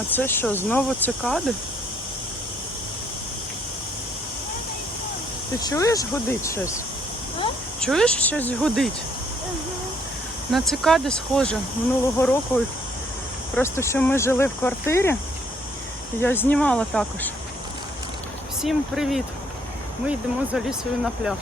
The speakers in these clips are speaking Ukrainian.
А це що, знову цикади? Ти чуєш гудить щось? Чуєш щось гудить? На цикади схоже. Минулого року просто що ми жили в квартирі. Я знімала також. Всім привіт! Ми йдемо за лісою на пляж.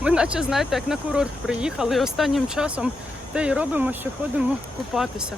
Ми наче, знаєте, як на курорт приїхали і останнім часом те і робимо, що ходимо купатися.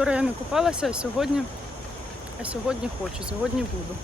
Вчора я не купалася, а сьогодні, а сьогодні хочу, сьогодні буду.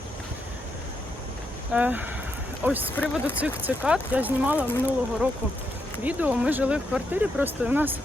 Е, ось з приводу цих цикад я знімала минулого року відео. Ми жили в квартирі, просто у нас,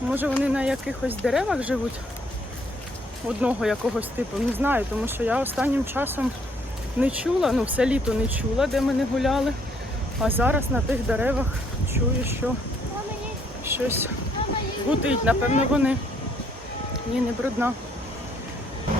може, вони на якихось деревах живуть одного якогось типу, не знаю, тому що я останнім часом не чула, ну все літо не чула, де ми не гуляли. А зараз на тих деревах чую, що щось гудить. Напевно, вони. Ні, не брудна.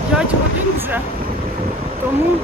5 годин вже, тому,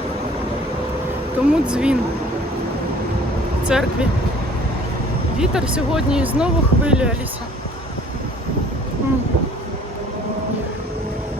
тому дзвін в церкві. Вітер сьогодні знову хвилі, Аліса.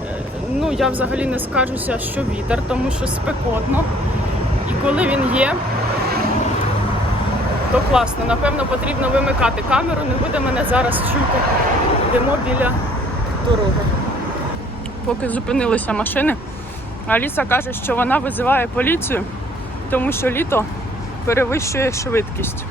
Е, Ну, я взагалі не скажуся, що вітер, тому що спекотно. І коли він є, то класно. Напевно, потрібно вимикати камеру, не буде мене зараз чути. Йдемо біля дороги. Поки зупинилися машини, Аліса каже, що вона визиває поліцію, тому що літо перевищує швидкість.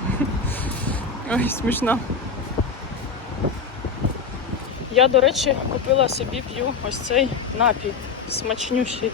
Ой, смішно. Я, до речі, купила собі п'ю ось цей напій смачнющий.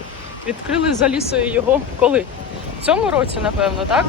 Відкрили за лісою його коли? В цьому році, напевно, так?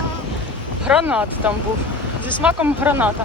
Гранат там був. Зі смаком граната.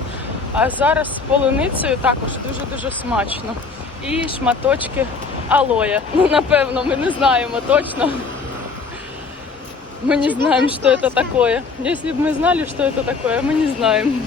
А зараз з полуницею також дуже-дуже смачно. І шматочки алоя. Ну, напевно, ми не знаємо точно. Мы не знаем, что это такое. Если бы мы знали, что это такое, мы не знаем.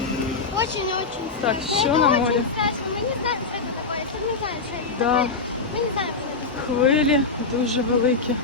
Очень-очень Так, страшно. що Это на очень морі? страшно. Мы не знаем, что это такое. Что мы знаем, что это Да. такое. Мы не знаем, что это Хвилі дуже великі.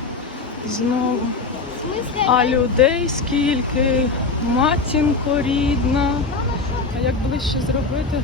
Знову. такое. В смысле? А людей скільки, матінко рідна. Мама, что? А як ближче зробити?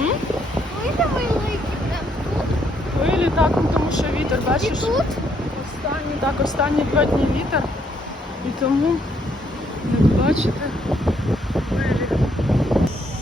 М? Вы-то вы лыки прям тут. Хвилі так, ну, тому що вітер, бачиш? тут. Останні, так, останні два дні вітер. І тому, як бачите, хвилі.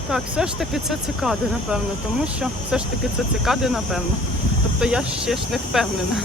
Так, все ж таки це цикади, напевно, тому що все ж таки це цикади, напевно. Тобто я ще ж не впевнена.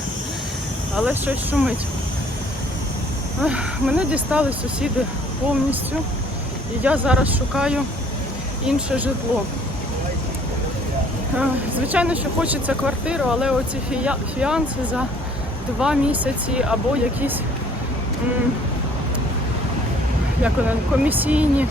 Але щось шумить. Мене дістали сусіди повністю. І я зараз шукаю інше житло. Звичайно, що хочеться квартиру, але оці фіанси за два місяці або якісь як вони, комісійні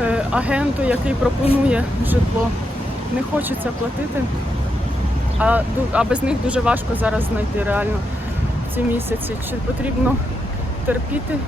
е, агенту, який пропонує житло. Не хочеться платити, а, а без них дуже важко зараз знайти реально ці місяці. Чи потрібно терпіти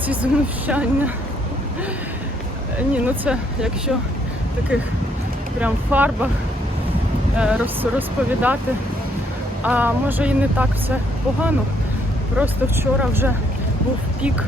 ці знущання? Е, Ні, ну це якщо таких прям фарбах е, розповідати. А може і не так все погано. Просто вчора вже був пік.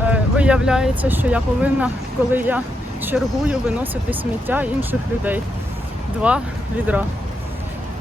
Е, Виявляється, що я повинна, коли я чергую, виносити сміття інших людей. Два відра.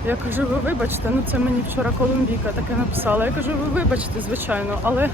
Я кажу, ви вибачте, ну це мені вчора Колумбійка таке написала. Я кажу, ви вибачте, звичайно, але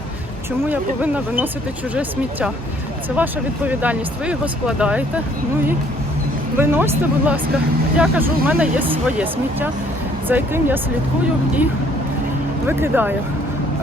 чому я повинна виносити чуже сміття? Це ваша відповідальність. Ви його складаєте. Ну і виносьте, будь ласка. Я кажу, у мене є своє сміття, за яким я слідкую і викидаю.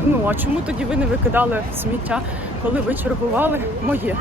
Ну а чому тоді ви не викидали сміття, коли ви чергували моє?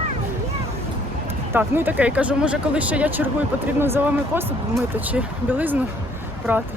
Так, ну і таке, я кажу, може, коли ще я чергую, потрібно за вами посуд мити чи білизну прати.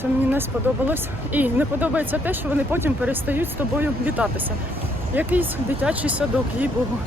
Це мені не сподобалось. І не подобається те, що вони потім перестають з тобою вітатися. Якийсь дитячий садок, їй Богу.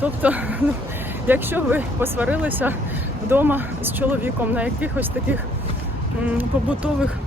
Тобто, ну, якщо ви посварилися вдома з чоловіком на якихось таких побутових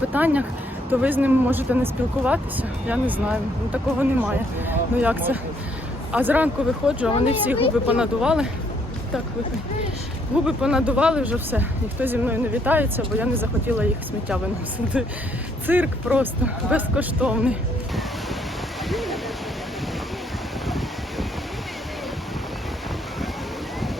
питаннях, то ви з ним можете не спілкуватися. Я не знаю. Ну такого немає. Ну як це? А зранку виходжу, а вони всі губи понадували. Так. Губи понадували вже все. Ніхто зі мною не вітається, бо я не захотіла їх сміття виносити. Цирк просто безкоштовний.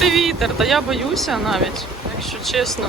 тут і вітер, та я боюся навіть, якщо чесно,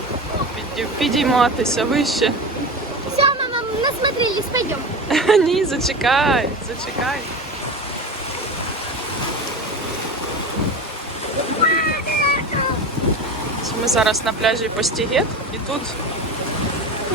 підійматися вище. Все, мама, насмотрелись, пойдем. Ні, зачекай, зачекай. Ми зараз на пляжі Постігет і тут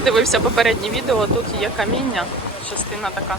дивився попереднє відео, тут є каміння, частина така.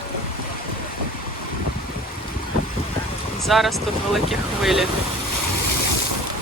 Зараз тут великі хвилі.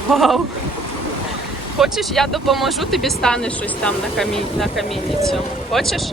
Вау! Хочеш, я допоможу тобі станеш щось там на камінь, на камінні цьому. Хочеш?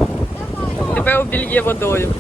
Тебе обільє водою.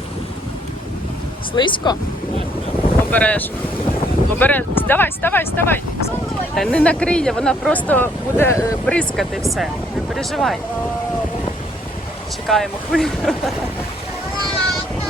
Слизько? Обережно. Обережно. Ставай, ставай, ставай. Не накриє, вона просто буде е, бризкати все. Не переживай. Чекаємо хвилю.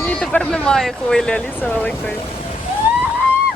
Ні, тепер немає хвилі, Аліса великої.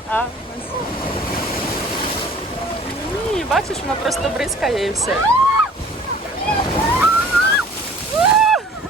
А, Ні, бачиш, вона просто бризкає і все.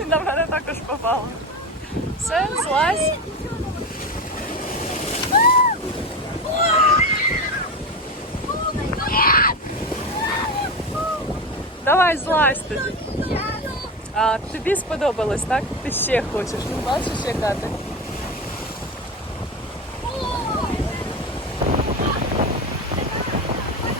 І на мене також попало. Все, злазь. Давай злазь тоді. А тобі сподобалось, так? Ти ще хочеш. Ну бачиш, яка ти.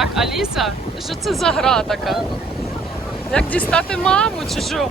Так, Аліса, що це за гра така? Як дістати маму чи що?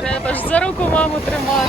Треба ж за руку маму тримати.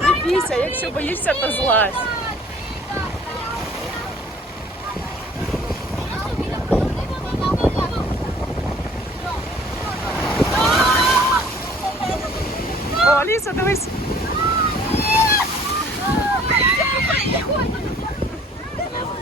Не бійся, якщо боїшся, то злазь. Аліса, дивись.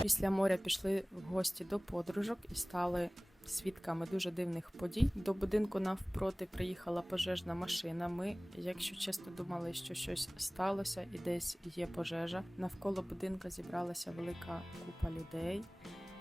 Після моря пішли в гості до подружок і стали свідками дуже дивних подій. До будинку навпроти приїхала пожежна машина. Ми, якщо чесно, думали, що щось сталося і десь є пожежа. Навколо будинка зібралася велика купа людей.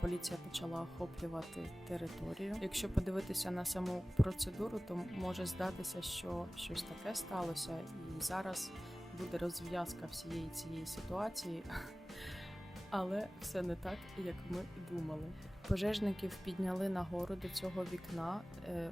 Поліція почала охоплювати територію. Якщо подивитися на саму процедуру, то може здатися, що щось таке сталося, і зараз буде розв'язка всієї цієї ситуації. Але все не так, як ми думали. Пожежників підняли нагору до цього вікна, е,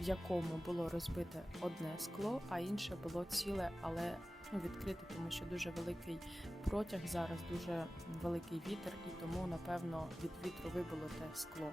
в якому було розбите одне скло, а інше було ціле, але відкрите, тому що дуже великий протяг зараз, дуже великий вітер, і тому, напевно, від вітру вибило те скло.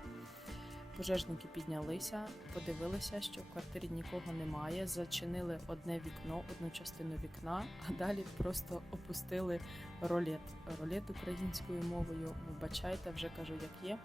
Пожежники піднялися, подивилися, що в квартирі нікого немає, зачинили одне вікно, одну частину вікна, а далі просто опустили ролет. Ролет українською мовою, вибачайте, вже кажу, як є.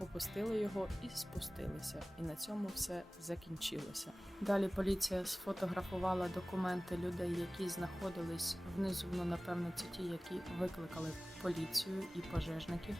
Опустили його і спустилися. І на цьому все закінчилося. Далі поліція сфотографувала документи людей, які знаходились внизу. Ну, напевно, це ті, які викликали поліцію і пожежників.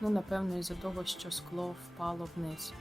Ну, напевно, із-за того, що скло впало вниз.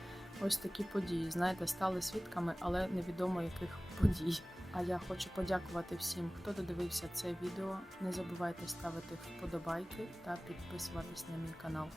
Ось такі події. Знаєте, стали свідками, але невідомо яких подій. А я хочу подякувати всім, хто додивився це відео. Не забувайте ставити вподобайки та підписуватись на мій канал.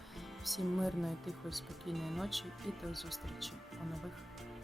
Всім мирної, тихої, спокійної ночі і до зустрічі у нових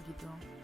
відео.